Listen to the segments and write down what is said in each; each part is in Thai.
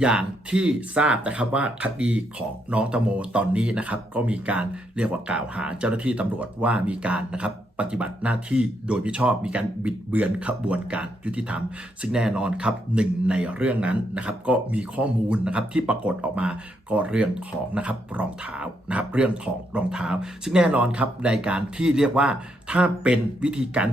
อย่างที่ทราบนะครับว่าคดีของน้องตะโมตอนนี้นะครับ ก็มีการเรียกว่ากล่าวหาเจ้าหน้าที่ตำรวจว่ามีการนะครับปฏิบัติหน้าที่โดยมิชอบมีการบิดเบือนขบวนการยุติธรรม ซึ่งแน่นอนครับหนึ่งในเรื่องนั้นนะครับก็มีข้อมูลนะครับที่ปรากฏออกมาก็เรื่องของนะครับรองเท้านะครับเรื่องของรองเท้า ซึ่งแน่นอนครับในการที่เรียกว่าถ้าเป็นวิธีการ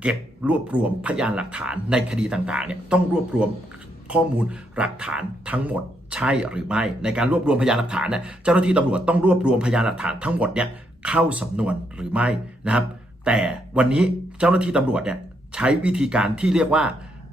เก็บรวบรวมพยานหลักฐานในคดีต่างๆเนี่ยต้องรวบรวม ข้อมูลหลักฐานทั้งหมดใช่หรือไม่ ในการรวบรวมพยานหลักฐานเนี่ยเจ้าหน้าที่ตำรวจต้องรวบรวมพยานหลักฐานทั้งหมดเนี่ยเข้าสำนวนหรือไม่นะครับ แต่วันนี้เจ้าหน้าที่ตำรวจเนี่ยใช้วิธีการที่เรียกว่า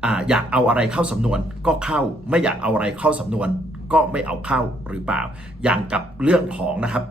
ออยากเอาอะไรเข้าสำนวนก็เข้าไม่อยากเอาอะไรเข้าสำนวน ก็ไม่เอาเข้าหรือเปล่า อย่างกับเรื่องของนะครับ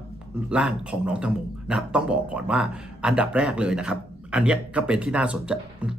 ร่างของน้องตังโมนะครับ ต้องบอกก่อนว่าอันดับแรกเลยนะครับ อันเนี้ยก็เป็นที่น่าสนใจ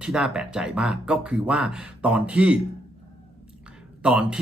ที่น่าแปลกใจมากก็คือว่าตอนที่ ตอนที่